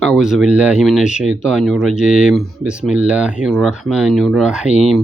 أعوذ بالله من الشيطان الرجيم بسم الله الرحمن الرحيم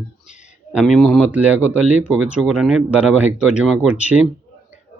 আমি মোহাম্মদ লিয়াকত আলী পবিত্র কোরআনের ধারাবাহিক তর্জমা করছি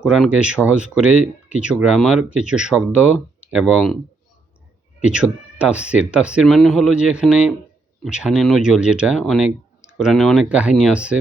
কোরআনকে সহজ করে কিছু গ্রামার কিছু শব্দ এবং কিছু তাফসির তাফসির মানে হলো যে এখানে শানে নজল যেটা অনেক কোরআনে অনেক কাহিনী আছে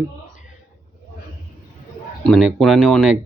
মানে কোরআনে অনেক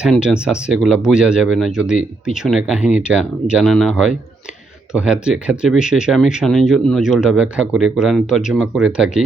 সেন্টেন্স আছে, এগুলো বোঝা যাবে না যদি পিছনের কাহিনীটা জানা না হয়। তো ক্ষেত্রে বিশেষে আমি শানে নজলটা ব্যাখ্যা করে, কোরআন তর্জমা করে থাকি।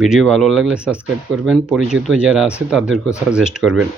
ভিডিও ভালো লাগলে সাবস্ক্রাইব করবেন, পরিচিত যারা আছে তাদেরকেও সাজেস্ট করবেন।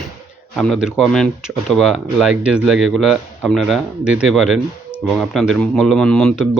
আপনাদের কমেন্ট অথবা লাইক ডিসলাইক এগুলো আপনারা দিতে পারেন এবং আপনাদের মূল্যবান মন্তব্য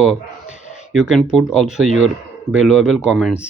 you can put also your valuable comments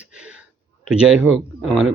তো যাই হোক, আমার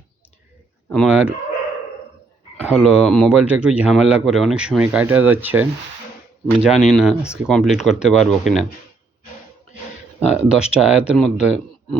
আমার হলো, মোবাইলটা একটু ঝামেলা করে অনেক সময় কাটা যাচ্ছে। জানি না আজকে কমপ্লিট করতে পারব কি না দশটা আয়াতের মধ্যে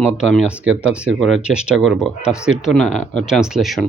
মতো আমি আজকে তাফসির করার চেষ্টা করব। তাফসির তো না ট্রান্সলেশন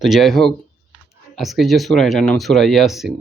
তো যাই হোক, আজকে যে সুরা, এটার নাম সুরা ইয়াসিন।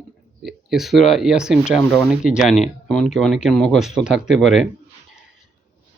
এই সুরা ইয়াসিনটা আমরা অনেকেই জানি, এমনকি অনেকের মুখস্থ থাকতে পারে।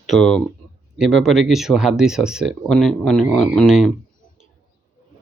তো এ ব্যাপারে কিছু হাদিস আছে। অনেক অনেক মানে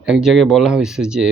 এক জায়গায় বলা হয়েছে যে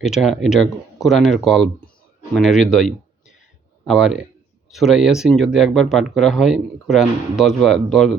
এটা এটা কোরআনের কল্প মানে হৃদয়। আবার সুরা ইয়াসিন যদি একবার পাঠ করা হয়, কোরআন দশবার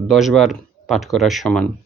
দশবার পাঠ করার সমান।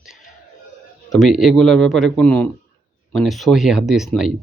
তবে এগুলোর ব্যাপারে কোনো মানে সহি হাদিস নাই।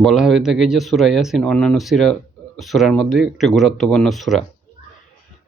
বলা হয়ে থাকে যে সুরা ইয়াসিন অন্যান্য সিরা, সুরার মধ্যে একটি গুরুত্বপূর্ণ সুরা।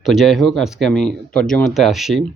তো যাই হোক, আজকে আমি তর্জমাতে আসি।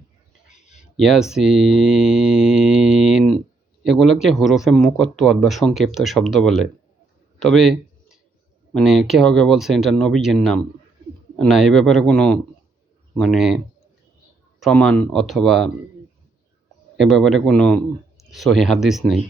ইয়াসিন এগুলোকে হরফে মুকত্তওয়াত বা সংক্ষিপ্ত শব্দ বলে। তবে মানে কে হবে বলছে এটা নবীজের নাম। না, এ ব্যাপারে কোনো মানে প্রমাণ অথবা এ ব্যাপারে কোনো সহি হাদিস নেই।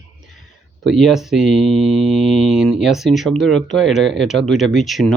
তো ইয়াসিন ইয়াসিন শব্দের অর্থ এটা এটা দুইটা বিচ্ছিন্ন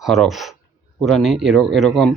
হরফ। কোরআনে এরকম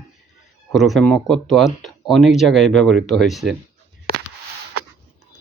হরফে মকত্বাত অনেক জায়গায় ব্যবহৃত হয়েছে।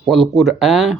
ওয়াল কুরআ,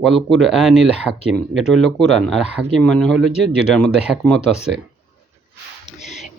ওয়াল কুরআনিল হাকিম। এটা হলো কোরআন। আর হাকিম মানে হলো যে, যেটার মধ্যে হ্যাকমত আছে।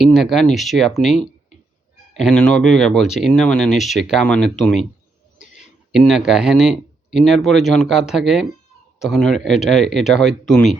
ইন্নাকা নিশ্চয়ই আপনি, এখানে নবীকা বলছে, ইন্না মানে নিশ্চয়ই, কা মানে তুমি। ইন্নাকা, এখানে ইন্নার পরে যখন কা থাকে, তখন এটা এটা হয় তুমি।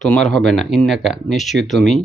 তোমার হবে না। ইন্নাকা, নিশ্চয়ই তুমি।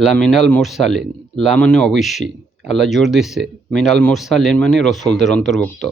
লা মিনাল মোরসালিন। লা মানে অবশ্যই। আল্লাহ জোর দিচ্ছে মিনাল মোরসালিন মানে রসুলদের অন্তর্ভুক্ত।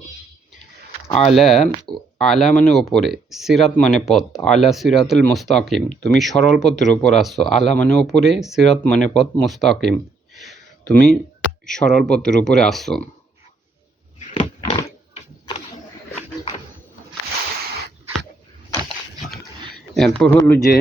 আলা আলা মানে ওপরে সিরাত মানে পথ, আলা সিরাতুল মুস্তাকিম, তুমি সরল পথের উপর আসছো আলা মানে ওপরে সিরাত মানে পথ মুস্তাকিম, তুমি সরল পথের উপরে আসছো এরপর হলো যে,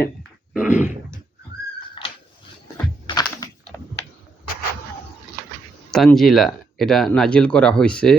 তানজিলা, এটা নাজিল করা হয়েছে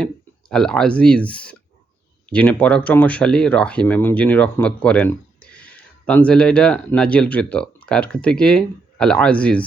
আল আজিজ যিনি পরাক্রমশালী, রহিম এবং যিনি রহমত করেন। তানজিলা এটা নাজিলকৃত। কার থেকে? আল আজিজ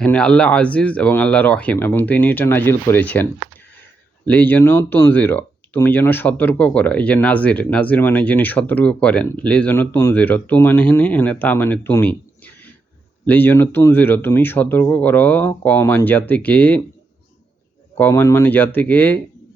এখানে আল্লাহ আজিজ এবং আল্লাহ রহিম এবং তিনি এটা নাজিল করেছেন। এই জন্য তঞ্জির তুমি যেন সতর্ক করো। এই যে নাজির নাজির মানে যিনি সতর্ক করেন। লে যেন তুঞ্জির তু মানে হেনে হেনে তা মানে তুমি। এই জন্য তুঞ্জির তুমি সতর্ক করো। কমান জাতিকে কমান মানে জাতিকে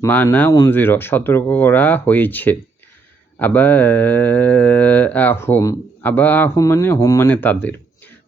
মা না উনজির, সতর্ক করা হয়েছে। আবা আহোম আবা আহোম মানে হোম মানে তাদের।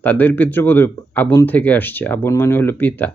তাদের পিতৃপদ আবুন থেকে আসছে। আবুন মানে হলো পিতা।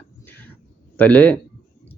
তাহলে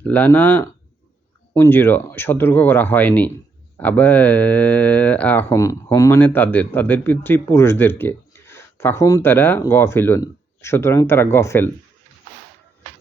লানা উঞ্জির সতর্ক করা হয়নি। আবা আহম হোম মানে তাদের তাদের পিতৃপুরুষদেরকে। ফাহুম তারা গফেলুন, সুতরাং তারা গফেল।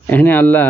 এখানে আল্লাহ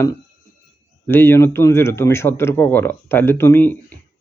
লি যেন তুঞ্জির তুমি সতর্ক করো। তাহলে তুমি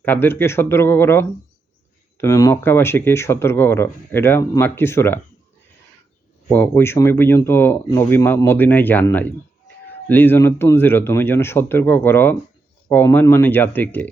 কাদেরকে সতর্ক করো? তুমি মক্কাবাসীকে সতর্ক করো। এটা মাক্কি সুরা। ওই সময় পর্যন্ত নবী মদিনায় যান নাই। লি যেন তুঞ্জির তুমি যেন সতর্ক করো কমান মানে জাতিকে।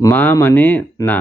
মা মানে না।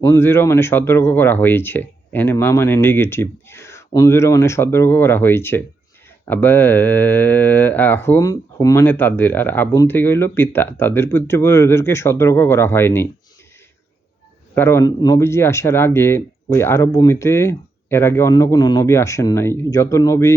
উনজিরো মানে সতর্ক করা হয়েছে। এনে মা মানে নেগেটিভ উনজিরো মানে সতর্ক করা হয়েছে। আবার হুম মানে তাদের। আর আবুন থেকে হইল পিতা। তাদের পিতৃপুরুষদেরকে সতর্ক করা হয়নি। কারণ নবীজি আসার আগে ওই আরব ভূমিতে এর আগে অন্য কোনো নবী আসেন নাই। যত নবী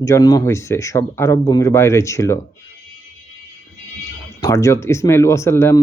জন্ম হয়েছে সব আরব ভূমির বাইরে ছিল। হরজত ইসমাইল ওয়াসাল্লাম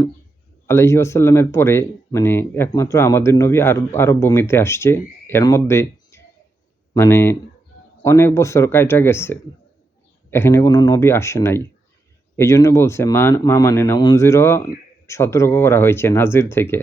আলহি আসাল্লামের পরে মানে একমাত্র আমাদের নবী আরব আরব ভূমিতে আসছে। এর মধ্যে মানে অনেক বছর কাইটা গেছে। এখানে কোনো নবী আসে নাই। এই জন্য বলছে, মা মা মানে না উনজিরও সতর্ক করা হয়েছে নাজির থেকে।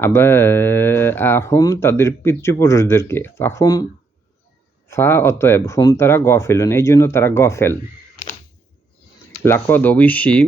আবার আহুম তাদের পিতৃপুরুষদেরকে। ফাহুম ফা অতএব, হুম তারা গ গফেলন এই জন্য তারা গ গফেল। লাকদ অবশ্যই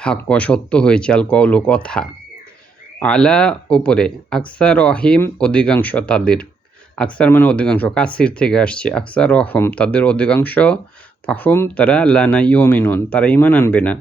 হাক্য সত্য হয়েছে, আল কৌল কথা। আলা উপরে, আকসার রহিম অধিকাংশ তাদের। আকসার মানে অধিকাংশ। কাসির থেকে আসছে। আকসার রহম, তাদের অধিকাংশ ফাহুম, তারা লানা ইউমিনুন, তারা ইমান আনবে না।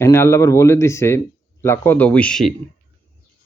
এখানে আল্লাহ আবার বলে দিছে, লাকদ অবশ্যই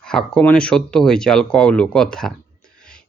হাক্য মানে সত্য হয়েছে, আল কৌলু কথা।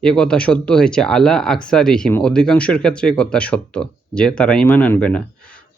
এ কথা সত্য হয়েছে, আলা আকসারিহিম, অধিকাংশের ক্ষেত্রে এ কথা সত্য, যে তারা ইমান আনবে না।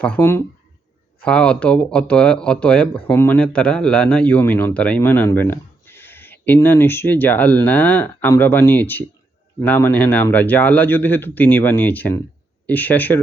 ফাহুম, ফা অত অত, অতএব হোম মানে তারা লানা ইউমিনুন, তারা ইমান আনবে না। ইন্না নিশ্চয়ই যা আল্লাহ আমরা বানিয়েছি। না মানে হ্যাঁ আমরা, যা আল্লাহ যদি হয়তো তিনি বানিয়েছেন। এই শেষের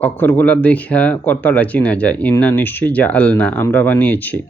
অক্ষরগুলা দেখা কর্তারা চিনা যায়, ইন্না নিশ্চয়ই যা আলনা আমরা বানিয়েছি।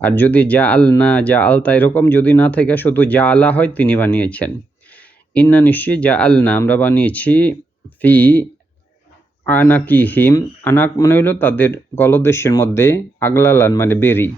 আর যদি যা আলনা যা আলতা এরকম যদি না থাকে, শুধু যা আলা হয় তিনি বানিয়েছেন। ইন্না নিশ্চয়ই যা আলনা আমরা বানিয়েছি ফি আনাকি হিম আনাক মানে হলো তাদের গলদেশের মধ্যে আগলালান মানে বেরি।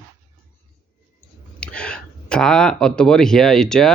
ফা অতবর হিয়া এটা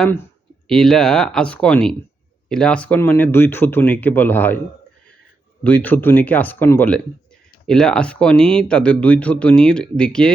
ইলা আসকনি। ইলা আসকন মানে দুই থুতুনিকে বলা হয়। দুই থুতুনিকে আসকন বলে। ইলা আসকনি তাদের দুই থুতুনির দিকে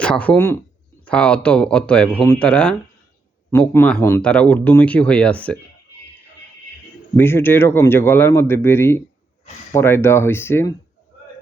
ফাহুম, ফা অত, অতএব হুম তারা মুকমাহুন তারা উর্দুমুখী হয়ে আছে। বিষয়টা এরকম যে গলার মধ্যে বেরি পরাই দেওয়া হয়েছে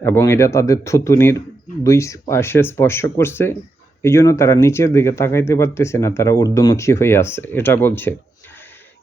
এবং এটা তাদের থুতুনির দুই পাশে স্পর্শ করছে। এই জন্য তারা নিচের দিকে তাকাইতে পারতেছে না, তারা ঊর্ধ্বমুখী হয়ে আছে। এটা বলছে,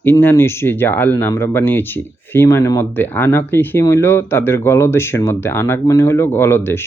ইন্না নিশ্চয়ই যা আলনা আমরা বানিয়েছি ফি মানে মধ্যে আনাকি হিম হইল তাদের গলদেশের মধ্যে। আনাক মানে হইল গলদেশ,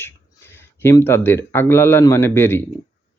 হিম তাদের আগলালান মানে বেরি,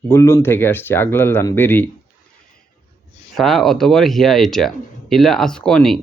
গুল্লুন থেকে আসছে আগলালান, বেরি। ফা অতবর হিয়া এটা, ইলা আসকনি,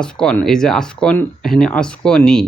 আসকন, এই যে আসকন, এখানে আসকনি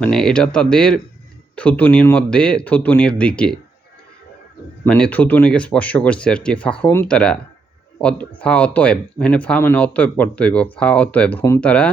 মানে এটা তাদের থুতুনির মধ্যে, থুতুনির দিকে। মানে থুতুনিকে স্পর্শ করছে আর কি। ফাহুম তারা ফা অতএব মানে ফা মানে অতএব পড়তে হইব। ফা অতএব, হুম তারা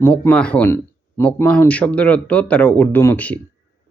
মুকমাহুন মুকমাহুন শব্দের অর্থ তারা উর্দুমুখী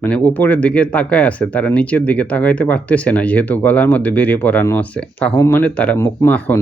মানে উপরের দিকে তাকায় আছে, তারা নিচের দিকে তাকাইতে পারতেছে না, যেহেতু গলার মধ্যে বেরিয়ে পড়ানো আছে। ফাহুম মানে তারা মুকমাহুন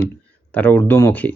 তারা উর্দুমুখী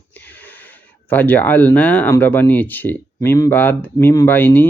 ফাজা আলনা আমরা বানিয়েছি। মিমবাদ মিমবাইনি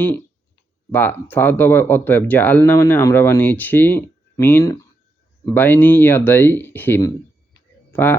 বা ফাত অতএব যা আলনা মানে আমরা বানিয়েছি, মিন বাইনি ইয়াদাই হিম ফা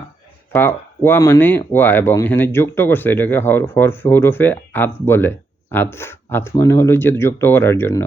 ফা ওয়া মানে ওয়া এবং এখানে যুক্ত করছে এটাকে হরফ হরফে আত বলে আত আত মানে হলো যে যুক্ত করার জন্য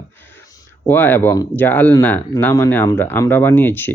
ওয়া এবং যা আল না না মানে আমরা আমরা বানিয়েছি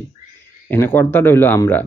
এখানে কর্তাটা হইল আমরা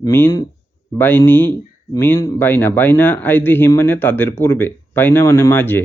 মিন বাইনি মিন বাইনা বাইনা আইদি হিম মানে তাদের পূর্বে বাইনা মানে মাঝে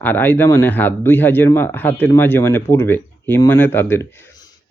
আর আইদা মানে হাত দুই হাজের হাতের মাঝে মানে পূর্বে হিম মানে তাদের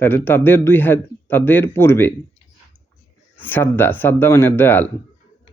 তাদের তাদের দুই হাত, তাদের পূর্বে সাদ্দা সাদ্দা মানে দেয়াল।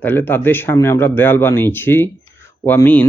তাহলে তাদের সামনে আমরা দেয়াল বানিয়েছি। ওয়ামিন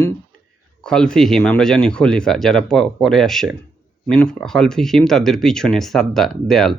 খলফিহিম, আমরা জানি খলিফা, যারা পরে আসে। মিন খলফিহিম, তাদের পিছনে সাদ্দা, দেয়াল।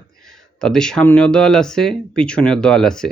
তাদের সামনেও দেওয়াল আছে, পিছনেও দেওয়াল আছে।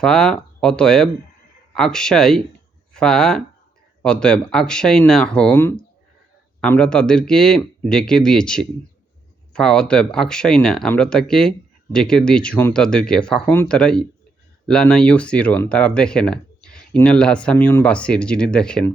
ফা অতএব আকশাই, ফা অতএব আকশাই না হোম আমরা তাদেরকে ডেকে দিয়েছি। ফা, অতএব আকশাই না, আমরা তাকে ডেকে দিয়েছি, হোম তাদেরকে। ফাহুম তারা লানা ইউসিরন, তারা দেখে না। ইনাল্লাহ সামিউন বাসির, যিনি দেখেন।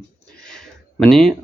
মানে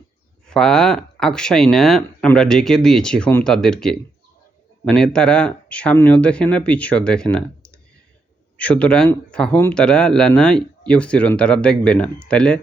ফা, আকশাই না, আমরা ডেকে দিয়েছি, হোম তাদেরকে। মানে তারা সামনেও দেখে না পিছিয়েও দেখে না। সুতরাং ফাহম তারা লানা ইউসিরন, তারা দেখবে না। তাহলে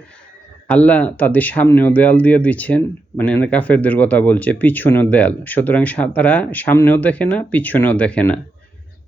আল্লাহ তাদের সামনেও দেয়াল দিয়ে দিচ্ছেন মানে কাফেরদের কথা বলছে, পিছনেও দেয়াল। সুতরাং তারা সামনেও দেখে না, পিছনেও দেখে না।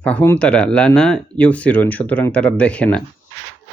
ফাহুম তারা, লানা ইউসিরুন সুতরাং তারা দেখে না।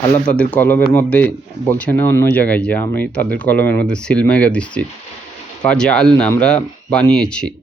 আল্লাহ তাদের কলমের মধ্যে বলছে, না, অন্য জায়গায় যে, আমি তাদের কলমের মধ্যে সিল মেরে দিচ্ছি। ফা জা আলনা আমরা বানিয়েছি।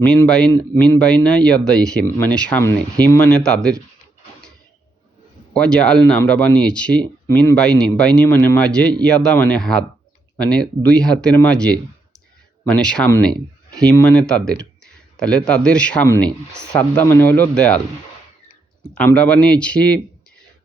মিন বাইন, মিন বাইনা ইয়াদ্দাই হিম মানে সামনে। হিম মানে তাদের ওয়া জা আলনা আমরা বানিয়েছি মিন বাইনি। বাইনি মানে মাঝে, ইয়াদা মানে হাত মানে দুই হাতের মাঝে মানে সামনে, হিম মানে তাদের। তাহলে তাদের সামনে, সাদ্দা মানে হলো দেয়াল। আমরা বানিয়েছি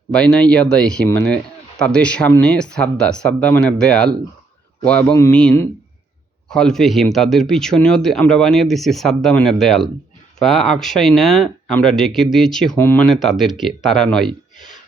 বাইনা ইয়াদাই হিম মানে তাদের সামনে সাদ্দা। সাদ্দা মানে দেয়াল ও এবং মিন খলফে হিম, তাদের পিছনেও আমরা বানিয়ে দিচ্ছি সাদ্দা মানে দেয়াল। বা আকশাই না আমরা ডেকে দিয়েছি হোম মানে তাদেরকে, তারা নয়।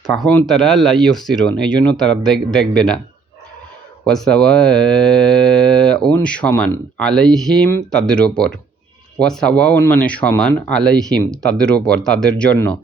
ফাহম তারা লাইয়ফসিরন এই জন্য তারা দেখ- দেখবে না। ওয়াসাওয়াউন সমান আলাইহিম তাদের ওপর ওয়াসাওয়াউন মানে সমান, আলাইহিম তাদের ওপর তাদের জন্য।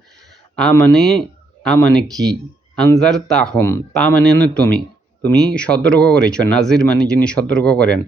আ মানে আ মানে কি? আনজার তাহম, তা মানে তুমি। তুমি সতর্ক করেছ, নাজির মানে যিনি সতর্ক করেন।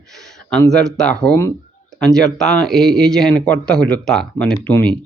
আনজার তাহম, আনজার তা, এই এই যে কর্তা হলো তা মানে তুমি।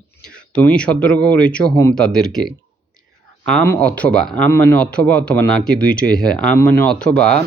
তুমি সতর্ক করেছ হোম তাদেরকে। আম অথবা, আম মানে অথবা অথবা না কি দুইটাই হয়। আম মানে অথবা,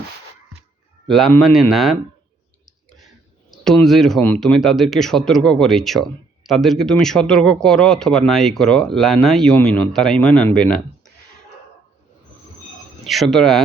লাম মানে না তঞ্জির হোম, তুমি তাদেরকে সতর্ক করেছ। তাদেরকে তুমি সতর্ক করো অথবা নাই করো, লানা ইয়মিনুন তারা ইমান আনবে না। সুতরাং,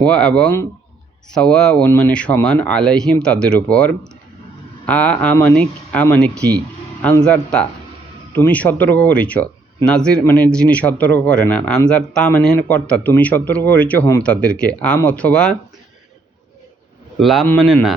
ওয়া এবং সাওয়া ওন মানে সমান, আলাইহিম তাদের উপর আ মানে আ মানে কি? আনজার তা। তুমি সতর্ক করেছ। নাজির মানে যিনি সতর্ক করে না, আনজার তা মানে কর্তা। তুমি সতর্ক করেছ হোম তাদেরকে। আম অথবা লাম মানে না।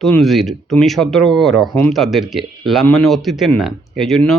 তুনজির, তুমি সতর্ক করো হোম তাদেরকে। লাম মানে অতীতের না। এই জন্য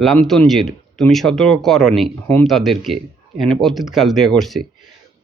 লাম তুনজির, তুমি সতর্ক করনি হোম তাদেরকে। এখানে অতীতকাল দিয়ে করছি।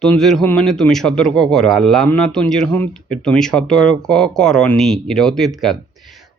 তুনজির হোম মানে তুমি সতর্ক করো। আর লাম না তুনজির হোম, তুমি সতর্ক করনি। এটা অতীতকাল।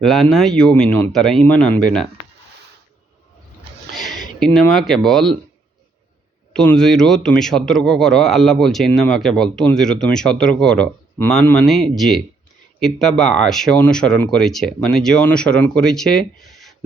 লানা ইউমিনুন, তারা ইমান আনবে না। ইন্নামা কেবল তুনজিরু, তুমি সতর্ক করো। আল্লাহ বলছে, ইন্নামা কেবল তুনজিরু, তুমি সতর্ক করো। মান মানে যে। ইত্তাবা, সে অনুসরণ করেছে। মানে যে অনুসরণ করেছে,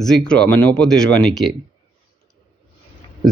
জিক্র মানে উপদেশবাণীকে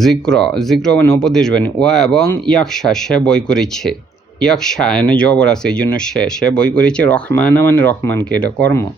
জিক্র জিক্র মানে উপদেশবাণী ওয়া এবং ইয়াকশা সে বই করেছে। ইয়াকশা এনে জবর আছে এই জন্য সে সে বই করেছে রহমানা মানে রহমানকে, এটা কর্ম।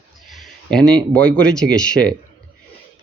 এখানে বই করেছে কি? সে।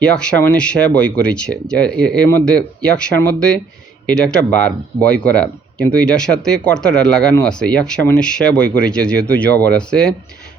ইয়াকশা মানে সে বই করেছে। যা এর মধ্যে, ইয়াকশার মধ্যে এটা একটা বার বয় করা। কিন্তু এটার সাথে কর্তাটা লাগানো আছে। ইয়াকশা মানে সে বই করেছে, যেহেতু জবর আছে,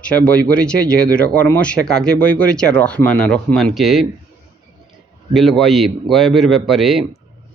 সে বই করেছে, যেহেতু এটা কর্ম, সে কাকে বই করেছে? আর রহমানা, রহমানকে। বিল গয়েব, গয়েবের ব্যাপারে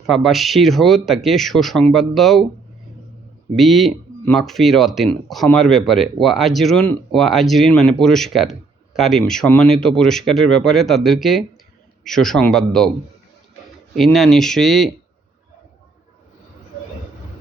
ফাবাশির হো তাকে সুসংবাদ দাও, বি মাকফিরতিন ক্ষমার ব্যাপারে। ও আজরুন ও আজরিন মানে পুরস্কার, কারিম, সম্মানিত পুরস্কারের ব্যাপারে তাদেরকে সুসংবাদ দাও। ইন্না নিশ্চয়ই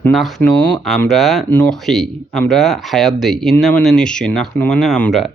নাখনু আমরা নখি, আমরা হায়াত দিই। ইন্না মানে নিশ্চয়ই নাহনু মানে আমরা।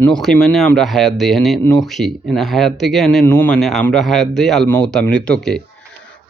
নখি মানে আমরা হায়াত দিই, এনে নখি। এনে হায়াত থেকে এনে নু মানে আমরা হায়াত দিই, আল মৌতা মৃতকে।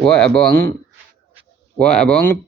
ও এবং ও এবং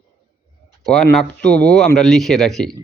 ও নাকতুবু আমরা লিখে রাখি।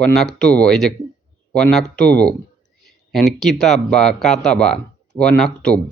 ও নাকতুবু, এই যে ও নাকতুবু। এনে কিতাব বা কাতাবা ও নাকতুব।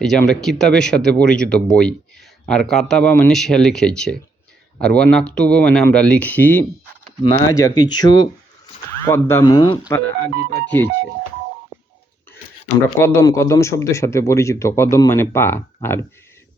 এই যে আমরা কিতাবের সাথে পরিচিত বই, আর কাতাবা মানে সে লিখেছে। আর ওয়া নাকতুবু মানে আমরা লিখি, মা যা কিছু কদ্দামু তারা আগে পাঠিয়েছে। আমরা কদম কদম শব্দের সাথে পরিচিত, কদম মানে পা। আর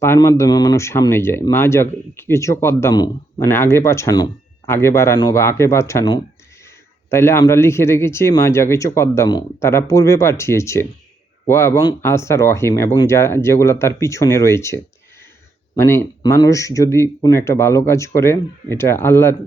পার মাধ্যমে মানুষ সামনে যায়, মা যা কিছু কদ্দামু মানে আগে পাঠানো, আগে বাড়ানো বা আগে পাঠানো। তাইলে আমরা লিখে রেখেছি, মা যা কিছু কদ্দামু তারা পূর্বে পাঠিয়েছে। ও এবং আসার রহিম এবং যা, যেগুলো তার পিছনে রয়েছে। মানে মানুষ যদি কোনো একটা ভালো কাজ করে, এটা আল্লাহর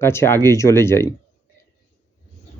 কাছে আগেই চলে যায়।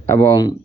এবং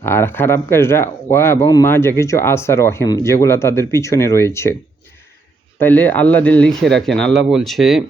আর খারাপ কাজরা ওয়া এবং মা যা কিছু আসার রহিম, যেগুলো তাদের পিছনে রয়েছে। তাইলে আল্লাহ লিখে রাখেন, আল্লাহ বলছে,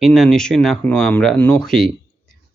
ইন্না নিশ্চয়ই নাখনু আমরা নখি।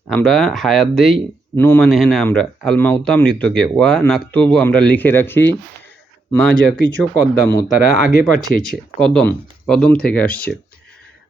আমরা হায়াত দেই নু মানে হেনে আমরা। আল মাউতা মৃতকে ওয়া নাকতুবু আমরা লিখে রাখি, মা যা কিছু কদ্দামু, তারা আগে পাঠিয়েছে, কদম কদম থেকে আসছে।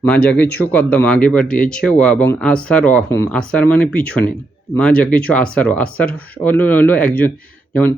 মা যা কিছু কদ্দাম আগে পাঠিয়েছে, ওয়া এবং আসার অহম আসার মানে পিছনে। মা যা কিছু আসারও আসার হলো হলো একজন, যেমন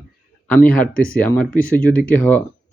আমি হাঁটতেছি, আমার পিছু যদি কেহ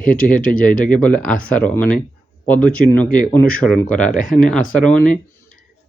হেঁটে হেঁটে যায়, এটাকে বলে আসারও মানে পদচিহ্নকে অনুসরণ করা। আর এখানে আসারও মানে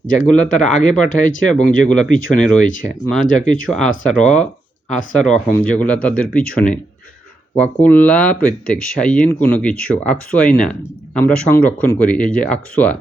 যেগুলো তারা আগে পাঠাইছে এবং যেগুলো পিছনে রয়েছে। মা যা কিছু আসার আসার অহম যেগুলো তাদের পিছনে। ওয়াকুল্লা প্রত্যেক সাইয়েন কোনো কিছু, আকসুয়াই না। আমরা সংরক্ষণ করি। এই যে আকসুয়া।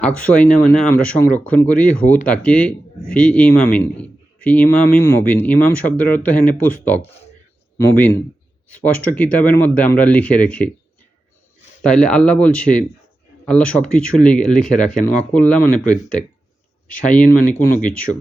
আকসু আইনা মানে আমরা সংরক্ষণ করি। হু তাকে ফি ইমামিন। ফি ইমামিন মবিন। ইমাম শব্দের অর্থ হেনে পুস্তক, মুবিন। স্পষ্ট কিতাবের মধ্যে আমরা লিখে রেখি। তাইলে আল্লাহ বলছে আল্লাহ সব কিছু লিখে রাখেন। ওয়াকুল্লা মানে প্রত্যেক। সাইন মানে কোনো কিছু।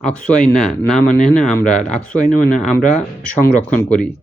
আকসুয়াই না না মানে না আমরা। আর আকসুয়াই না মানে আমরা সংরক্ষণ করি।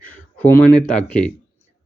হো মানে তাকে।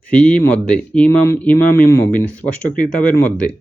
ফি মধ্যে। ইমাম ইমাম ইম মুবিন, স্পষ্ট কিতাবের মধ্যে।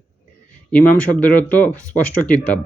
ইমাম শব্দের অর্থ স্পষ্ট কিতাব।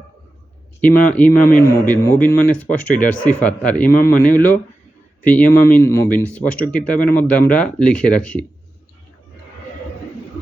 ইমা ইমামিন মুবিন। মুবিন মানে স্পষ্ট, এটার সিফাত। আর ইমাম মানে হলো ফি ইমামিন মুবিন। স্পষ্ট কিতাবের মধ্যে আমরা লিখে রাখি।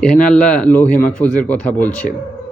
এখানে আল্লাহ লৌহে মাহফুজের কথা বলছে।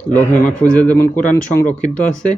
লৌহে মাহফুজে যেমন কোরআন সংরক্ষিত আছে,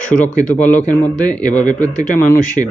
সুরক্ষিত পলকের মধ্যে এভাবে প্রত্যেকটা মানুষের,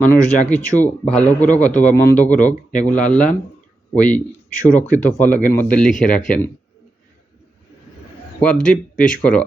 মানুষ যা কিছু ভালো করুক অথবা মন্দ করুক, এগুলো আল্লাহ ওই সুরক্ষিত ফলকের মধ্যে লিখে রাখেন। ওয়াদ্রিপ পেশ করো।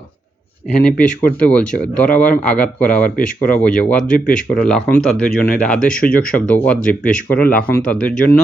এখানে পেশ করতে বলছে দরাবার আঘাত করা, আবার পেশ করা বোঝে। ওয়াদ্রিপ পেশ করো লাখম তাদের জন্য, এটা আদেশ সুযোগ শব্দ। ওয়াদ্রিপ পেশ করো লাখম তাদের জন্য।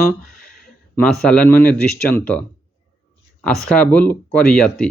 মা সালান মানে দৃষ্টান্ত। আসখাবুল করিয়াতি।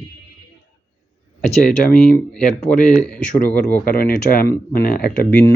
আচ্ছা এটা আমি এরপরে শুরু করব, কারণ এটা মানে একটা ভিন্ন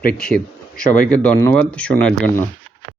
প্রেক্ষিত। সবাইকে ধন্যবাদ শোনার জন্য।